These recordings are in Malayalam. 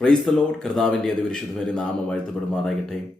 പ്രൈസ് ദ ലോഡ് കർത്താവിന്റെ അതിപരിശുദ്ധമൊരു നാമം വാഴ്ത്തപ്പെടുമാറാകട്ടെ.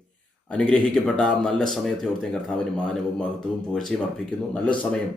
അനുഗ്രഹിക്കപ്പെട്ട നല്ല സമയത്തെ ഓർത്തിയും കർത്താവിന് മാനവും മഹത്വവും പുകഴ്ചയും അർപ്പിക്കുന്നു. നല്ല സമയം.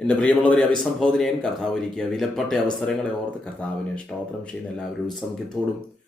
എന്റെ പ്രിയമുള്ളവരെ അഭിസംബോധനയും കർത്താവ് ഒരുക്കിയ വിലപ്പെട്ട അവസരങ്ങളെ ഓർത്ത് കർത്താവിന് സ്തോത്രം ചെയ്യുന്ന എല്ലാവരും ഉത്സംഖ്യത്തോടും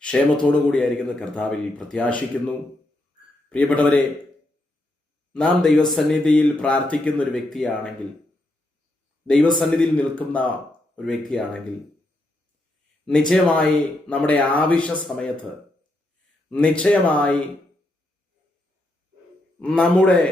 ക്ഷേമത്തോടും കൂടിയായിരിക്കുന്ന കർത്താവിൽ പ്രത്യാശിക്കുന്നു. പ്രിയപ്പെട്ടവരെ നാം ദൈവസന്നിധിയിൽ പ്രാർത്ഥിക്കുന്ന ഒരു വ്യക്തിയാണെങ്കിൽ ദൈവസന്നിധിയിൽ നിൽക്കുന്ന ഒരു വ്യക്തിയാണെങ്കിൽ നിശ്ചയമായി നമ്മുടെ ആവശ്യ സമയത്ത് നിശ്ചയമായി നമ്മുടെ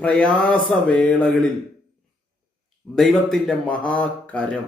പ്രയാസവേളകളിൽ ദൈവത്തിന്റെ മഹാകരം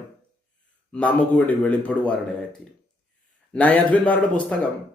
നമുക്ക് വേണ്ടി വെളിപ്പെടുവാനിടയായിത്തീരും നയാധിപന്മാരുടെ പുസ്തകം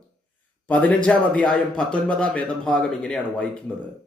പതിനഞ്ചാം അധ്യായം പത്തൊൻപതാം വേദഭാഗം ഇങ്ങനെയാണ് വായിക്കുന്നത്.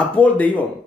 അപ്പോൾ ദൈവം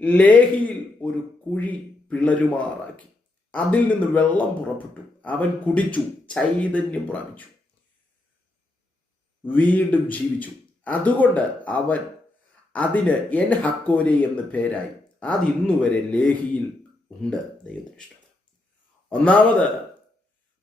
ലേഹിയിൽ ഒരു കുഴി പിളരുമാറാക്കി. അതിൽ നിന്ന് വെള്ളം പുറപ്പെട്ടു. അവൻ കുടിച്ചു ചൈതന്യം പ്രാപിച്ചു. വീണ്ടും ജീവിച്ചു. അതുകൊണ്ട് അവൻ അതിന് എൻ ഹക്കോരെ എന്ന് പേരായി. അത് ഇന്നുവരെ ലേഹിയിൽ ഉണ്ട് ദൈവത്തിന് ഒന്നാമത്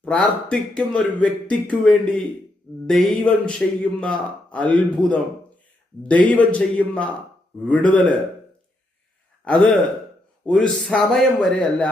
പ്രാർത്ഥിക്കുന്ന ഒരു വ്യക്തിക്ക് വേണ്ടി ദൈവം ചെയ്യുന്ന അത്ഭുതം ദൈവം ചെയ്യുന്ന വിടുതൽ അത് ഒരു സമയം വരെയല്ല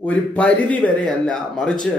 ഒരു പരിധി വരെയല്ല മറിച്ച്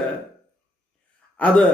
അത്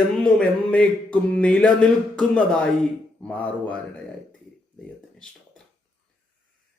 എന്നും എന്നേക്കും നിലനിൽക്കുന്നതായി മാറുവാനിടയായി തീരും ദൈവത്തിന് സ്തോത്രം.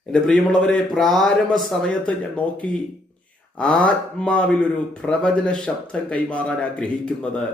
എന്റെ പ്രിയമുള്ളവരെ പ്രാരംഭ സമയത്ത് ഞാൻ നോക്കി ആത്മാവിൽ ഒരു പ്രവചന ശബ്ദം കൈമാറാൻ ആഗ്രഹിക്കുന്നത്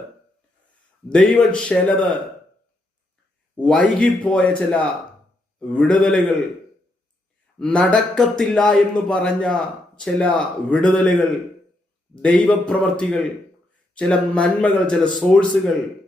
ദൈവം ചിലത് വൈകിപ്പോയ ചില വിടുതലുകൾ നടക്കത്തില്ല എന്ന് പറഞ്ഞ ചില വിടുതലുകൾ ദൈവപ്രവർത്തികൾ ചില നന്മകൾ ചില സോഴ്സുകൾ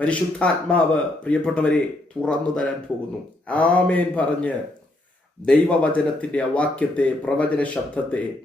പരിശുദ്ധാത്മാവ് പ്രിയപ്പെട്ടവരെ തുറന്നു തരാൻ പോകുന്നു. ആമേൻ പറഞ്ഞ് ദൈവവചനത്തിന്റെ വാക്യത്തെ പ്രവചന ശബ്ദത്തെ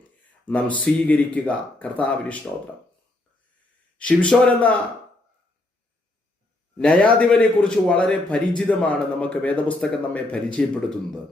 നാം സ്വീകരിക്കുക. കർത്താവിന് സ്തോത്രം. ശിംഷോൻ എന്ന ന്യായാധിപനെ കുറിച്ച് വളരെ പരിചിതമാണ് നമുക്ക് വേദപുസ്തകം നമ്മെ പരിചയപ്പെടുത്തുന്നത്.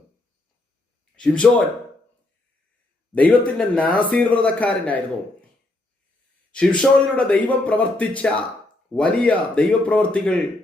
ഷിംഷോൻ ദൈവത്തിന്റെ നാസീർ വ്രതക്കാരനായിരുന്നു ഷിംഷോനിലൂടെ ദൈവം പ്രവർത്തിച്ച വലിയ ദൈവപ്രവർത്തികൾ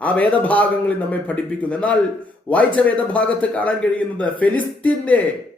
ആ വേദഭാഗങ്ങളിൽ നമ്മെ പഠിപ്പിക്കുന്നു. എന്നാൽ വായിച്ച വേദഭാഗത്ത് കാണാൻ കഴിയുന്നത് ഫെലിസ്തീന്റെ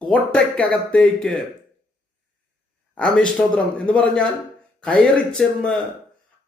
കോട്ടയ്ക്കകത്തേക്ക്. മിഷ്ടോത്രം എന്ന് പറഞ്ഞാൽ കയറി ചെന്ന്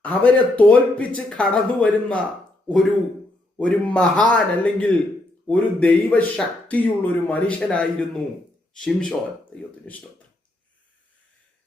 അവരെ തോൽപ്പിച്ച് കടന്നു വരുന്ന ഒരു ഒരു മഹാൻ അല്ലെങ്കിൽ ഒരു ദൈവശക്തിയുള്ള ഒരു മനുഷ്യനായിരുന്നു ഷിംഷോൻ ദൈവത്തിന് സ്തോത്രം.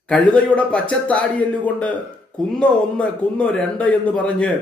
കഴുതയുടെ പച്ചത്താടിയല്ലുകൊണ്ട് കുന്ന ഒന്ന് കുന്ന രണ്ട് എന്ന് പറഞ്ഞ്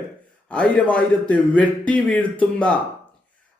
ആയിരം ആയിരത്തെ വെട്ടി വീഴ്ത്തുന്ന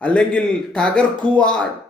അല്ലെങ്കിൽ തകർക്കുവാൻ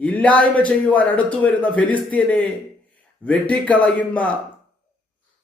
ഇല്ലായ്മ ചെയ്യുവാൻ അടുത്തു വരുന്ന ഫെലിസ്തീനെ വെട്ടിക്കളയുന്ന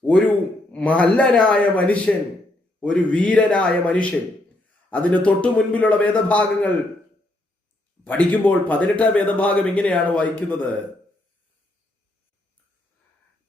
ഒരു മല്ലനായ മനുഷ്യൻ ഒരു വീരനായ മനുഷ്യൻ. അതിന് തൊട്ടു മുൻപിലുള്ള വേദഭാഗങ്ങൾ പഠിക്കുമ്പോൾ പതിനെട്ടാം വേദഭാഗം ഇങ്ങനെയാണ് വായിക്കുന്നത്?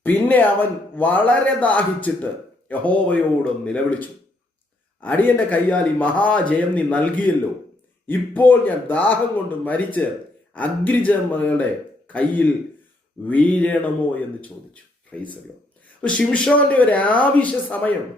പിന്നെ അവൻ വളരെ ദാഹിച്ചിട്ട് യഹോവയോട് നിലവിളിച്ചു. അടിയന്റെ കയ്യാൽ ഈ മഹാജയം നീ നൽകിയല്ലോ. ഇപ്പോൾ ഞാൻ ദാഹം കൊണ്ട് മരിച്ച് അഗ്രിജന്മകളുടെ കയ്യിൽ വീഴണമോ എന്ന് ചോദിച്ചു. ഫ്രൈസല്ലോ അപ്പൊ ശിംഷോന്റെ ഒരു ആവശ്യ സമയം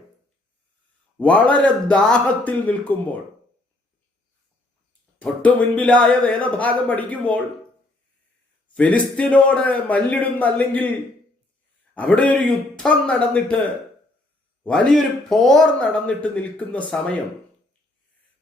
വളരെ ദാഹത്തിൽ നിൽക്കുമ്പോൾ തൊട്ടു മുൻപിലായ വേദഭാഗം പഠിക്കുമ്പോൾ ഫിലിസ്തീനോട് മല്ലിടുന്ന അല്ലെങ്കിൽ അവിടെ ഒരു യുദ്ധം നടന്നിട്ട് വലിയൊരു പോർ നടന്നിട്ട് നിൽക്കുന്ന സമയം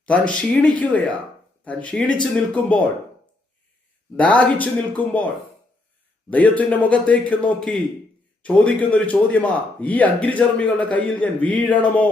താൻ ക്ഷീണിക്കുകയാ. താൻ ക്ഷീണിച്ചു നിൽക്കുമ്പോൾ ദാഹിച്ചു നിൽക്കുമ്പോൾ ദൈവത്തിന്റെ മുഖത്തേക്ക് നോക്കി ചോദിക്കുന്ന ഒരു ചോദ്യമാ ഈ അഗ്രിചർമ്മികളുടെ കയ്യിൽ ഞാൻ വീഴണമോ?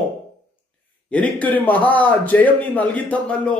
എനിക്കൊരു മഹാജയം നീ നൽകി തന്നല്ലോ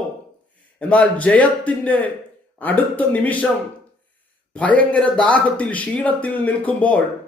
എന്നാൽ ജയത്തിന്റെ അടുത്ത നിമിഷം ഭയങ്കര ദാഹത്തിൽ ക്ഷീണത്തിൽ നിൽക്കുമ്പോൾ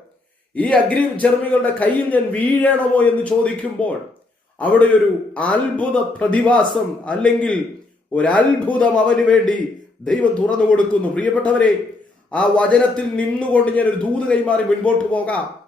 ഈ അഗ്രി ചർമ്മികളുടെ കയ്യിൽ ഞാൻ വീഴണമോ എന്ന് ചോദിക്കുമ്പോൾ അവിടെ ഒരു അത്ഭുത പ്രതിഭാസം അല്ലെങ്കിൽ ഒരു അത്ഭുതം അവന് വേണ്ടി ദൈവം തുറന്നു കൊടുക്കുന്നു. പ്രിയപ്പെട്ടവരെ ആ വചനത്തിൽ നിന്നുകൊണ്ട് ഞാൻ ഒരു ദൂത് കൈമാറി മുൻപോട്ട് പോകാം.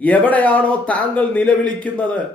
എവിടെയാണോ താങ്കൾ നിലവിളിക്കുന്നത്?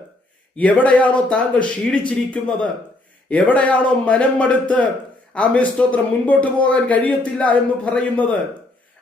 എവിടെയാണോ താങ്കൾ ക്ഷീണിച്ചിരിക്കുന്നത്? എവിടെയാണോ മനം മടുത്ത് ആ മേസ്തോത്രം മുൻപോട്ട് പോകാൻ കഴിയത്തില്ല എന്ന് പറയുന്നത്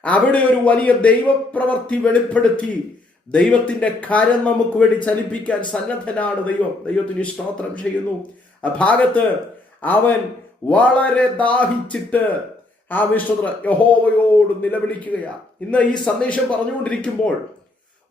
അവിടെ ഒരു വലിയ ദൈവപ്രവർത്തി വെളിപ്പെടുത്തി ദൈവത്തിന്റെ കാര്യം നമുക്ക് വേണ്ടി ചലിപ്പിക്കാൻ സന്നദ്ധനാണ് ദൈവം. ദൈവത്തിന് സ്തോത്രം ചെയ്യുന്നു. ആ ഭാഗത്ത് അവൻ വളരെ ദാഹിച്ചിട്ട് ആ വിശ്വത്ര യഹോവയോട് നിലവിളിക്കുകയാണ്. ഇന്ന് ഈ സന്ദേശം പറഞ്ഞുകൊണ്ടിരിക്കുമ്പോൾ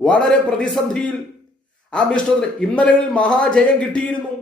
വളരെ പ്രതിസന്ധിയിൽ ആ വിശ്വത്ര ഇന്നലകളിൽ മഹാജയം കിട്ടിയിരുന്നു.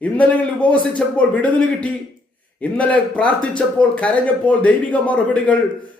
ഇന്നലകളിൽ ഉപവസിച്ചപ്പോൾ വിടുതൽ കിട്ടി. ഇന്നലെ പ്രാർത്ഥിച്ചപ്പോൾ കരഞ്ഞപ്പോൾ ദൈവിക മറുപടികൾ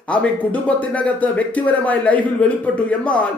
ആമി കുടുംബത്തിനകത്ത് വ്യക്തിപരമായ ലൈഫിൽ വെളിപ്പെട്ടു. എന്നാൽ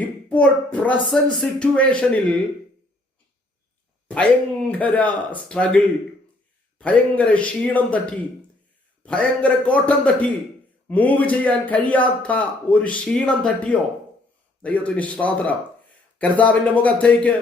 ഇപ്പോൾ പ്രസന്റ് സിറ്റുവേഷനിൽ ഭയങ്കര സ്ട്രഗിൾ ഭയങ്കര ക്ഷീണം തട്ടി ഭയങ്കര കോട്ടം തട്ടി മൂവ് ചെയ്യാൻ കഴിയാത്ത ഒരു ക്ഷീണം തട്ടിയോ? ദൈവത്തിന് സ്തോത്രം. കർത്താവിന്റെ മുഖത്തേക്ക്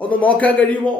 ഒന്ന് നോക്കാൻ കഴിയുമോ?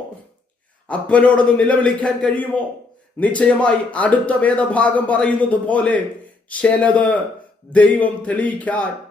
അപ്പനോടൊന്ന് നിലവിളിക്കാൻ കഴിയുമോ? നിശ്ചയമായി അടുത്ത വേദഭാഗം പറയുന്നത് പോലെ ചിലത് ദൈവം തെളിയിക്കാൻ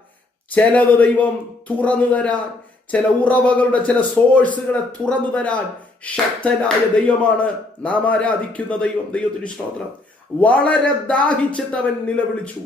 ചിലത് ദൈവം തുറന്നു തരാൻ ചില ഉറവകളുടെ ചില സോഴ്സുകളെ തുറന്നു തരാൻ ശക്തനായ ദൈവമാണ്. നാം ആരാധിക്കുന്ന ദൈവം ദൈവത്തിന് സ്തോത്രം. വളരെ ദാഹിച്ചിട്ട് അവൻ നിലവിളിച്ചു.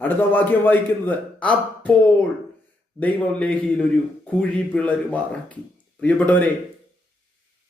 അടുത്ത വാക്യം വായിക്കുന്നത് അപ്പോൾ ദൈവം ലേഹിയിൽ ഒരു കുഴി പിളരുമാറാക്കി. പ്രിയപ്പെട്ടവരെ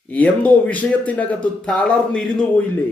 എന്തോ വിഷയത്തിനകത്ത് തളർന്നിരുന്നു പോയില്ലേ?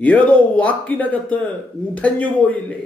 ഏതോ വാക്കിനകത്ത് ഉടഞ്ഞു പോയില്ലേ?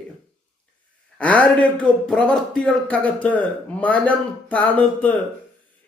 ആരുടെയൊക്കെ പ്രവർത്തികൾക്കകത്ത് മനം തണുത്ത്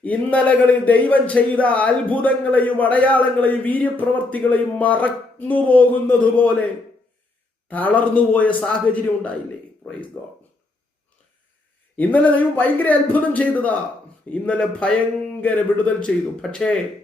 ഇന്നലകളിൽ ദൈവം ചെയ്ത അത്ഭുതങ്ങളെയും അടയാളങ്ങളെയും വീര്യപ്രവർത്തികളെയും മറന്നു പോകുന്നത് പോലെ തളർന്നുപോയ സാഹചര്യം ഉണ്ടായില്ലേ? പ്രൈസ് ഗോഡ് ഇന്നലെ ദൈവം ഭയങ്കര അത്ഭുതം ചെയ്തതാ. ഇന്നലെ ഭയങ്കര വിടുതൽ ചെയ്തു. പക്ഷേ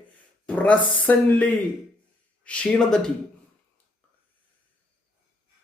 പ്രസന്റ്ലി ക്ഷീണം തട്ടി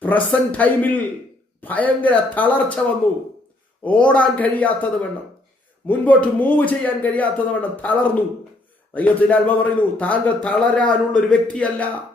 പ്രസന്റ് ടൈമിൽ ഭയങ്കര തളർച്ച വന്നു. ഓടാൻ കഴിയാത്തത് വേണം മുൻപോട്ട് മൂവ് ചെയ്യാൻ കഴിയാത്തത് വേണം തളർന്നു. ദൈവത്തിന്റെ ആത്മ പറയുന്നു താങ്കൾ തളരാനുള്ള ഒരു വ്യക്തിയല്ല.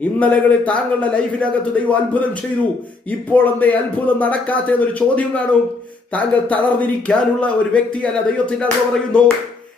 ഇന്നലകളിൽ താങ്കളുടെ ലൈഫിനകത്ത് ദൈവം അത്ഭുതം ചെയ്തു. ഇപ്പോൾ എന്തേ അത്ഭുതം നടക്കാത്ത ഒരു ചോദ്യം കാണും. താങ്കൾ തളർന്നിരിക്കാനുള്ള ഒരു വ്യക്തിയല്ല ദൈവത്തിന്റെ അത് പറയുന്നു.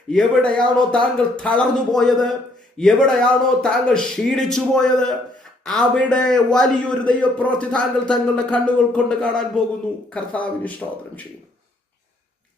എവിടെയാണോ താങ്കൾ തളർന്നു പോയത്? എവിടെയാണോ താങ്കൾ ക്ഷീണിച്ചു പോയത്? അവിടെ വലിയൊരു ദൈവപ്രവൃത്തി താങ്കൾ തങ്ങളുടെ കണ്ണുകൾ കൊണ്ട് കാണാൻ പോകുന്നു. കർത്താവിന് സ്തോത്രം ചെയ്യുന്നു.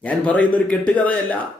ഞാൻ പറയുന്ന ഒരു കെട്ടുകഥയല്ല.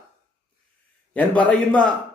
ഞാൻ പറയുന്ന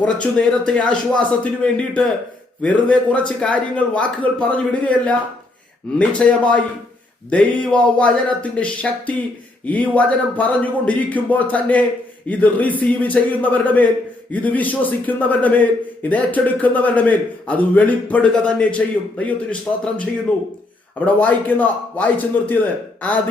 കുറച്ചു നേരത്തെ ആശ്വാസത്തിന് വേണ്ടിയിട്ട് വെറുതെ കുറച്ച് കാര്യങ്ങൾ വാക്കുകൾ പറഞ്ഞു വിടുകയല്ല. നിശ്ചയമായി ദൈവ വചനത്തിന്റെ ശക്തി ഈ വചനം പറഞ്ഞുകൊണ്ടിരിക്കുമ്പോൾ തന്നെ ഇത് റിസീവ് ചെയ്യുന്നവരുടെ മേൽ ഇത് വിശ്വസിക്കുന്നവരുടെ മേൽ ഇത് ഏറ്റെടുക്കുന്നവരുടെ മേൽ അത് വെളിപ്പെടുക തന്നെ ചെയ്യും. ദൈവത്തിന് സ്തോത്രം ചെയ്യുന്നു. അവിടെ വായിക്കുന്ന വായിച്ചു നിർത്തിയത് അത്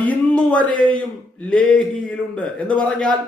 ഇന്നുവരെയും ലേഹിയിലുണ്ട്. എന്ന് പറഞ്ഞാൽ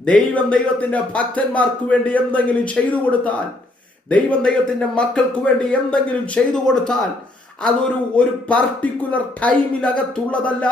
ദൈവം ദൈവത്തിന്റെ ഭക്തന്മാർക്ക് വേണ്ടി എന്തെങ്കിലും ചെയ്തു കൊടുത്താൽ ദൈവം ദൈവത്തിന്റെ മക്കൾക്ക് വേണ്ടി എന്തെങ്കിലും ചെയ്തു കൊടുത്താൽ അതൊരു ഒരു പർട്ടിക്കുലർ ടൈമിനകത്തുള്ളതല്ല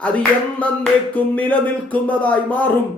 അത് എന്നേക്കും നിലനിൽക്കുന്നതായി മാറും.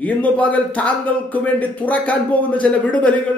ഇന്ന് പകൽ താങ്കൾക്ക് വേണ്ടി തുറക്കാൻ പോകുന്ന ചില വിടുതലുകൾ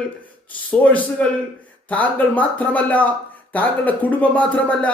സോഴ്സുകൾ താങ്കൾ മാത്രമല്ല താങ്കളുടെ കുടുംബം മാത്രമല്ല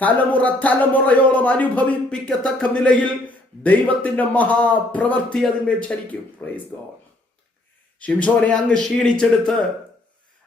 തലമുറ തലമുറയോളം അനുഭവിപ്പിക്കത്തക്ക നിലയിൽ ദൈവത്തിന്റെ മഹാപ്രവൃത്തി അതിന്മേൽ ചലിക്കും പ്രൈസ് ഗോഡ് അങ്ങ് ക്ഷീണിച്ചെടുത്ത്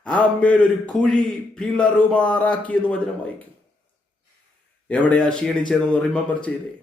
ആ മേലൊരു കുഴി പിളറുമാറാക്കി എന്ന് വചനം വായിക്കും. എവിടെയാ ക്ഷീണിച്ചതെന്ന് റിമെമ്പർ ചെയ്തേ.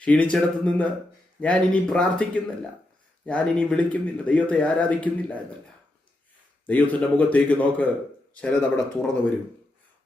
ക്ഷീണിച്ചിടത്ത് നിന്ന് ഞാൻ ഇനി പ്രാർത്ഥിക്കുന്നില്ല. ഞാൻ ഇനി വിളിക്കുന്നില്ല. ദൈവത്തെ ആരാധിക്കുന്നില്ല എന്നല്ല. ദൈവത്തിന്റെ മുഖത്തേക്ക് നോക്ക്. ചിലത് അവിടെ തുറന്നു വരും.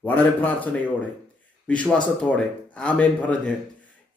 വളരെ പ്രാർത്ഥനയോടെ വിശ്വാസത്തോടെ ആമേൻ പറഞ്ഞ്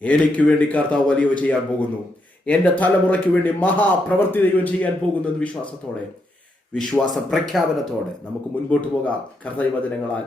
എനിക്ക് വേണ്ടി കർത്താവ് വലിയവ ചെയ്യാൻ പോകുന്നു. എന്റെ തലമുറയ്ക്ക് വേണ്ടി മഹാപ്രവൃത്തി ദൈവം ചെയ്യാൻ പോകുന്നു എന്ന് വിശ്വാസത്തോടെ വിശ്വാസ പ്രഖ്യാപനത്തോടെ നമുക്ക് മുൻപോട്ട് പോകാം. കർത്തവചനങ്ങളാൽ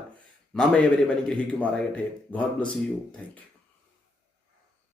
നമ്മെ അവരെയും അനുഗ്രഹിക്കുമാറാകട്ടെ. God bless you. Thank you